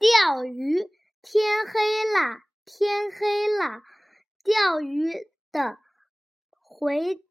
钓鱼。天黑了，天黑了，钓鱼的回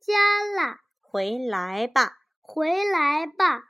家啦。回来吧，回来吧，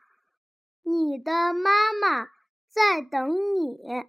你的妈妈在等你。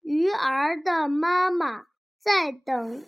鱼儿的妈妈在等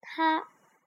他。